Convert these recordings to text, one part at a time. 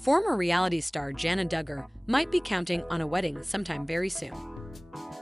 former reality star Jana Duggar might be counting on a wedding sometime very soon.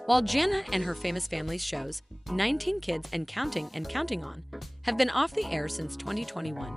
While Jana and her famous family's shows, 19 Kids and Counting and Counting On, have been off the air since 2021,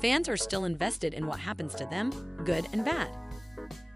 fans are still invested in what happens to them, good and bad.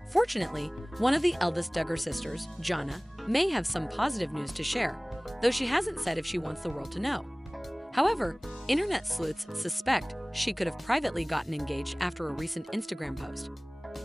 Fortunately, one of the eldest Duggar sisters, Jana, may have some positive news to share, though she hasn't said if she wants the world to know. However, internet sleuths suspect she could have privately gotten engaged after a recent Instagram post.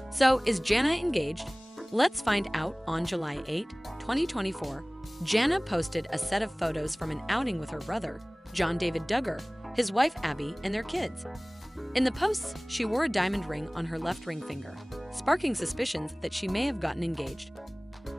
So, is Jana engaged? Let's find out on July 8, 2024. Jana posted a set of photos from an outing with her brother, John David Duggar, his wife Abby, and their kids. In the posts, she wore a diamond ring on her left ring finger, sparking suspicions that she may have gotten engaged.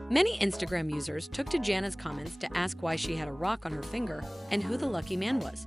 Many Instagram users took to Jana's comments to ask why she had a rock on her finger and who the lucky man was.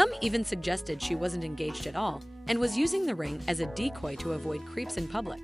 Some even suggested she wasn't engaged at all and was using the ring as a decoy to avoid creeps in public.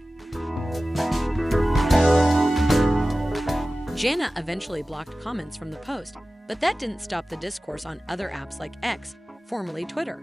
Jana eventually blocked comments from the post, but that didn't stop the discourse on other apps like X, formerly Twitter.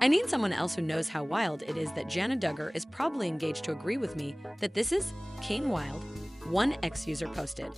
I need someone else who knows how wild it is that Jana Duggar is probably engaged to agree with me that this is Kane Wild, one X user posted.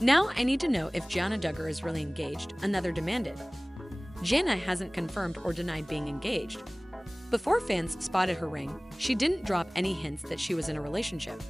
Now I need to know if Jana Duggar is really engaged, another demanded. Jana hasn't confirmed or denied being engaged. Before fans spotted her ring, she didn't drop any hints that she was in a relationship.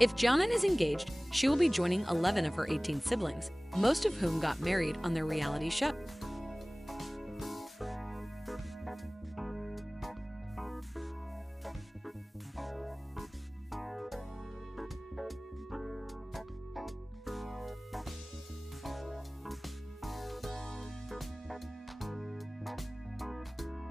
If Jana is engaged, she will be joining 11 of her 18 siblings, most of whom got married on their reality show.